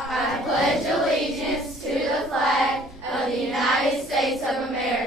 I pledge allegiance to the flag of the United States of America